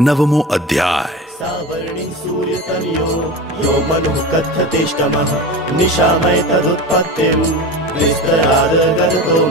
नवमो अध्याय। सावर्णि सूर्यतनयो यो मनुः कथ्यतिष्ठमः निशामय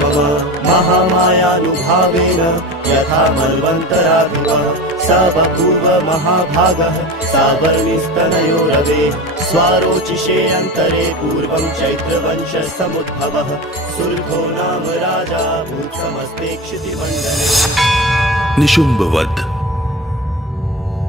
मम महामायानुभावेन यथा मन्वन्तराधिप स बभूव महाभागः सावर्णिस्तनयो रवे स्वारोचिषे अन्तरे पूर्वं चैत्रवंशसमुद्भवः सुल्भो नाम राजा भूत्समस्ते क्षितिमण्डले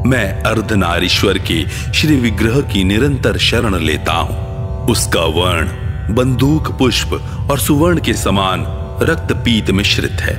मैं अर्धनारीश्वर के श्री विग्रह की निरंतर शरण लेता हूँ। उसका वर्ण बंदूक, पुष्प और सुवर्ण के समान रक्त पीत मिश्रित है।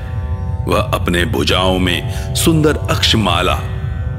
वह अपने भुजाओं में सुंदर अक्षमाला,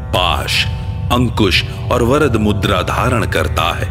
पाश, अंकुश और वरद मुद्रा धारण करता है।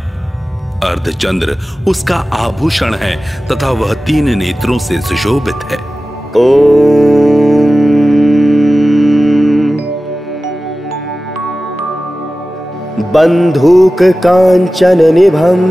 अर्धचंद्र उसका आभूषण है तथा वह तीन नेत्रों से सुशोभित है। बन्धूक काञ्चन निभम्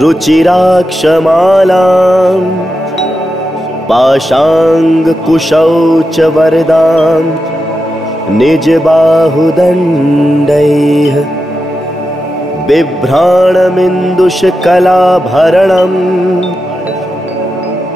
रुचिराक्षमालाम् पाशाङ्कुशौ च वरदाम् निजबाहुदण्डैः बिभ्राणमिन्दुषकलाभरणम्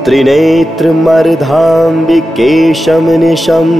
त्रिनेत्रमर्धाम्बिकेशं निशम्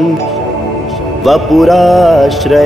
वपुराश्रयामि।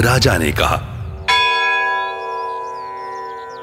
राजा ने कहा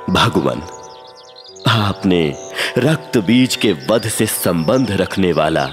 भगवान आपने रक्त बीज के वध से संबंध रखने वाला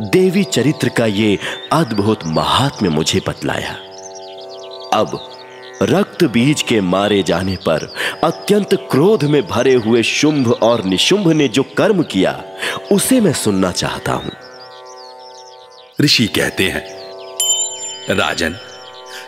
देवी चरित्र का ये अद्भुत महात्म्य मुझे बतलाया। अब रक्त बीज के मारे जाने पर अत्यंत क्रोध में भरे हुए शुंभ और निशुंभ ने जो कर्म किया उसे मैं सुनना चाहता हूँ। ऋषि कहते हैं राजन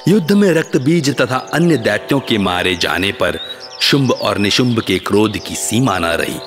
युद्ध में रक्त बीज तथा अन्य दैत्यों के मारे जाने पर शुंभ और निशुंभ के क्रोध की सीमा न रही।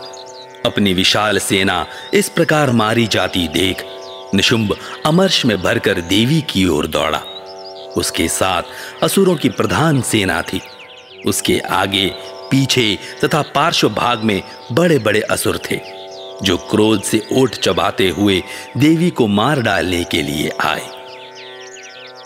अपनी विशाल सेना इस प्रकार मारी जाती देख निशुंभ अमर्श में भरकर देवी की ओर दौड़ा। उसके साथ असुरों की प्रधान सेना थी। उसके आगे, पीछे तथा पार्श्व भाग में बड़े बड़े असुर थे, जो क्रोध से ओठ चबाते हुए देवी को मार डालने के लिए आए।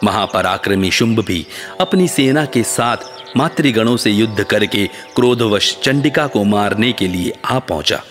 महापराक्रमी शुंभ भी अपनी सेना के साथ मातृगणों से युद्ध करके क्रोधवश चंडिका को मारने के लिए आ पहुँचा।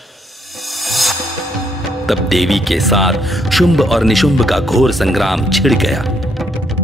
तब देवी के साथ शुंभ और निशुंभ का घोर संग्राम छिड़ गया।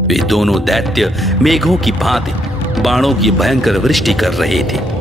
वे दोनों दैत्य मेघों की भांति बाणों की भयंकर वृष्टि कर रहे थे।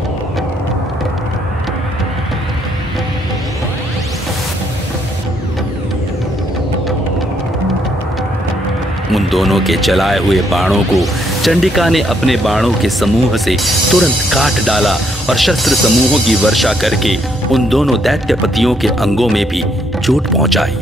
उन दोनों के चलाए हुए बाणों को चंडिका ने अपने बाणों के समूह से तुरंत काट डाला और शस्त्र समूहों की वर्षा करके उन दोनों दैत्यपतियों के अंगों में भी चोट पहुंचाई।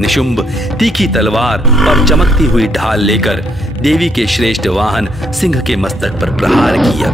निशुंभ, तीखी तलवार और चमकती हुई ढाल लेकर देवी के श्रेष्ठ वाहन सिंह के मस्तक पर प्रहार किया।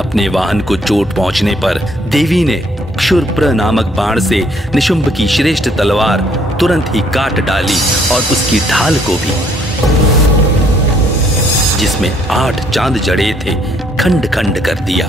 अपने वाहन को चोट पहुँचने पर देवी ने क्षुरप्र नामक बाण से निशुंभ की श्रेष्ठ तलवार तुरंत ही काट डाली और उसकी ढाल को भी। जिसमें आठ चाँद जड़े थे, खंड खंड कर दिया।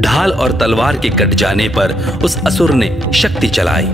ढाल और तलवार के कट जाने पर उस असुर ने शक्ति चलाई।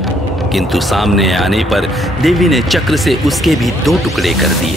किंतु सामने आने पर देवी ने चक्र से उसके भी दो टुकड़े कर दिए।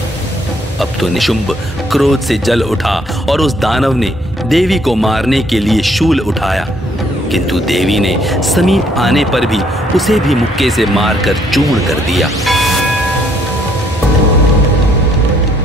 अब तो निशुंभ क्रोध से जल उठा और उस दानव ने देवी को मारने के लिए शूल उठाया। किंतु देवी ने समीप आने पर भी उसे भी मुक्के से मारकर चूर्ण कर दिया।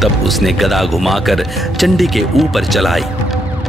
तब उसने गदा घुमाकर चंडी के ऊपर चलाई,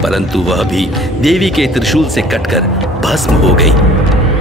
परंतु वह भी देवी के त्रिशूल से कटकर भस्म हो गई।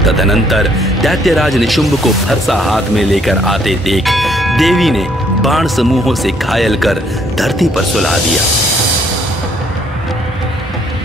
तदनंतर दैत्यराज निशुंभ को फरसा हाथ में लेकर आते देख देवी ने बाण समूहों से घायल कर धरती पर सुला दिया।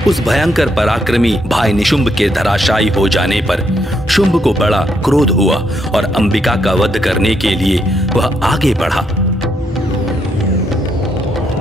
उस भयंकर पराक्रमी भाई निशुंभ के धराशायी हो जाने पर शुंभ को बड़ा क्रोध हुआ और अंबिका का वध करने के लिए वह आगे बढ़ा।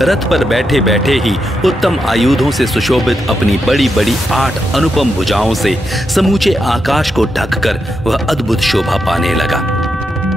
रथ पर बैठे बैठे ही उत्तम आयुधों से सुशोभित अपनी बड़ी बड़ी आठ अनुपम भुजाओं से समूचे आकाश को ढककर वह अद्भुत शोभा पाने लगा।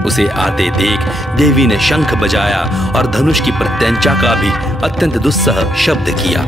उसे आते देख देवी ने शंख बजाया और धनुष की प्रत्यंचा का भी अत्यंत दुस्सह शब्द किया।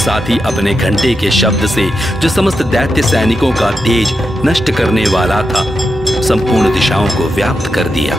साथ ही अपने घंटे के शब्द से, जो समस्त दैत्य सैनिकों का तेज नष्ट करने वाला था, संपूर्ण दिशाओं को व्याप्त कर दिया।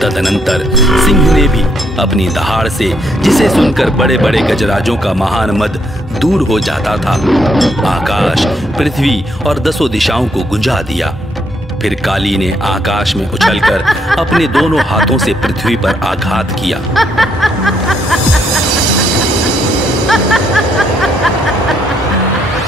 तदनंतर सिंह ने भी अपनी दहाड़ से, जिसे सुनकर बड़े बड़े गजराजों का महान मद दूर हो जाता था, आकाश, पृथ्वी और दसों दिशाओं को गुंजा दिया। फिर काली ने आकाश में उछलकर अपने दोनों हाथों से पृथ्वी पर आघात किया।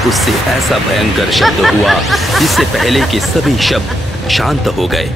उससे ऐसा भयंकर शब्द हुआ जिससे पहले के सभी शब्द शांत हो गए।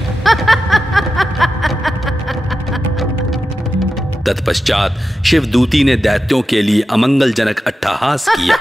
तत्पश्चात शिवदूती ने दैत्यों के लिए अमंगलजनक अट्टहास किया।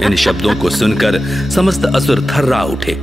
इन शब्दों को सुनकर समस्त असुर थर्रा उठे,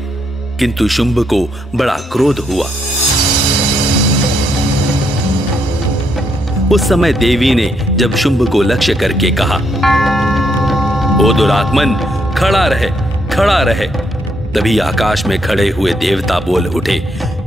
किंतु शुंभ को बड़ा क्रोध हुआ। उस समय देवी ने जब शुंभ को लक्ष्य करके कहा, ओ दुरात्मन, खड़ा रहे खड़ा रहे। तभी आकाश में खड़े हुए देवता बोल उठे,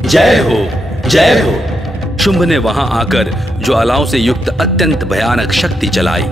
जय हो जय हो। शुंभ ने वहाँ आकर ज्वालाओं से युक्त अत्यंत भयानक शक्ति चलाई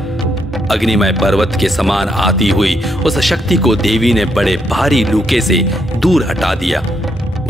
अग्निमय पर्वत के समान आती हुई उस शक्ति को देवी ने बड़े भारी लूके से दूर हटा दिया।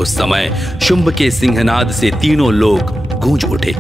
उस समय शुंभ के सिंहनाद से तीनों लोग गूंज उठे।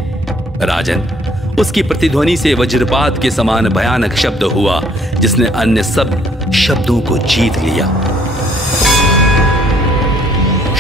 राजन, उसकी प्रतिध्वनि से वज्रपात के समान भयानक शब्द हुआ, जिसने अन्य सब शब्दों को जीत लिया।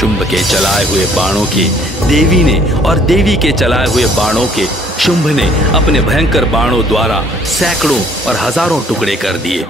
शुंभ के चलाए हुए बाणों के, देवी ने और देवी के चलाए हुए बाणों के शुंभ ने अपने भयंकर बाणों द्वारा सैकड़ों और हज़ारों टुकड़े कर दिए।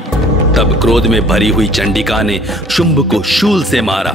तब क्रोध में भरी हुई चंडिका ने शुंभ को शूल से मारा।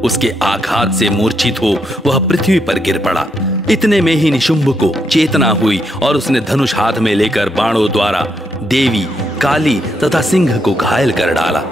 उसके आघात से मूर्छित हो वह पृथ्वी पर गिर पड़ा। इतने में ही निशुंभ को चेतना हुई और उसने धनुष हाथ में लेकर बाणों द्वारा देवी, काली तथा सिंह को घायल कर डाला।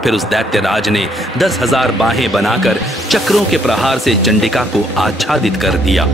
फिर उस दैत्य राज ने दस हज़ार बाहें बनाकर चक्रों के प्रहार से चंडिका को आच्छादित कर दिया।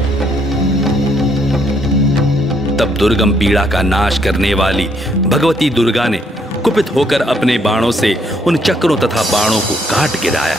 तब दुर्गम पीड़ा का नाश करने वाली भगवती दुर्गा ने कुपित होकर अपने बाणों से उन चक्रों तथा बाणों को काट गिराया।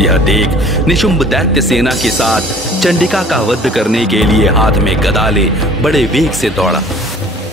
यह देख निशुंभ दैत्य सेना के साथ चंडिका का वध करने के लिए हाथ में गदा ले बड़े वेग से दौड़ा।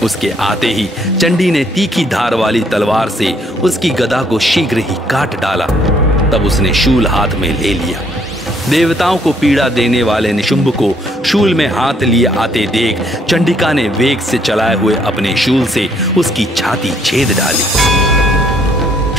उसके आते ही चंडी ने तीखी धार वाली तलवार से उसकी गदा को शीघ्र ही काट डाला। तब उसने शूल हाथ में ले लिया। देवताओं को पीड़ा देने वाले निशुंभ को शूल में हाथ लिए आते देख चंडिका ने वेग से चलाए हुए अपने शूल से उसकी छाती छेद डाली।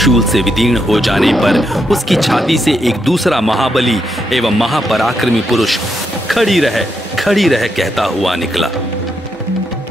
शूल से विदीर्ण हो जाने पर उसकी छाती से एक दूसरा महाबली एवं महापराक्रमी पुरुष खड़ी रहे खड़ी रहे कहता हुआ निकला।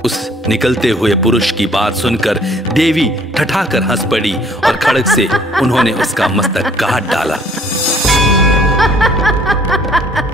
उस निकलते हुए पुरुष की बात सुनकर देवी ठठाकर हंस पड़ी और खड़क से उन्होंने उसका मस्तक काट डाला।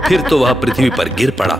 फिर तो वह पृथ्वी पर गिर पड़ा।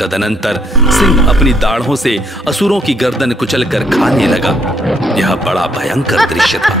तदनंतर सिंह अपनी दाढ़ों से असुरों की गर्दन कुचल कर खाने लगा। यह बड़ा भयंकर दृश्य था।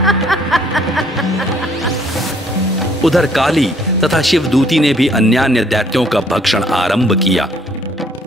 उधर काली तथा शिवदूती ने भी अन्यान्य दैत्यों का भक्षण आरंभ किया।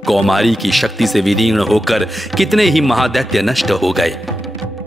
कौमारी की शक्ति से विदीर्ण होकर कितने ही महादैत्य नष्ट हो गए।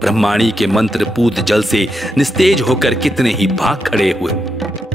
ब्रह्माणी के मंत्र पूत जल से निस्तेज होकर कितने ही भाग खड़े हुए।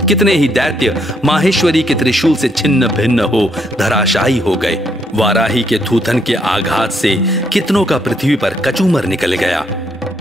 कितने ही दैत्य माहेश्वरी के त्रिशूल से छिन्न भिन्न हो, धराशायी हो गए। वाराही के थूथन के आघात से कितनों का पृथ्वी पर कचूमर निकल गया।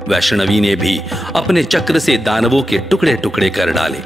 वैष्णवी ने भी अपने चक्र से दानवों के टुकड़े टुकड़े कर डाले।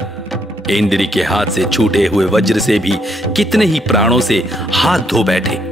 इंद्री के हाथ से छूटे हुए वज्र से भी कितने ही प्राणों से हाथ धो बैठे।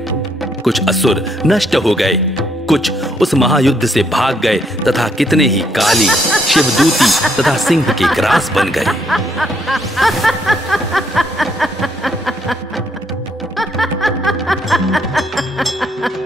कुछ असुर नष्ट हो गए। कुछ उस महायुद्ध से भाग गए तथा कितने ही काली, शिवदूती तथा सिंह के ग्रास बन गए।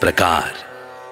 प्रकार।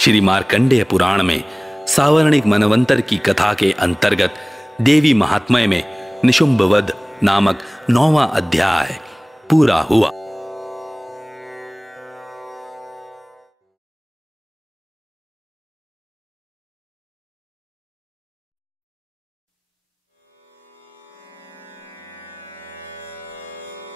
श्री मार्कंडेय पुराण में सावर्णिक मनवंतर की कथा के अंतर्गत देवी महात्मय में निशुंभवध नामक नौवा अध्याय पूरा हुआ।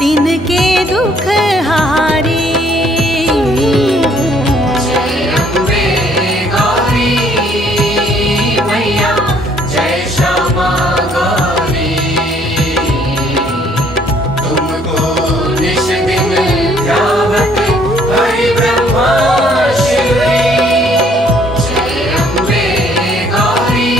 तिनके दुख हारी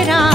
esperar.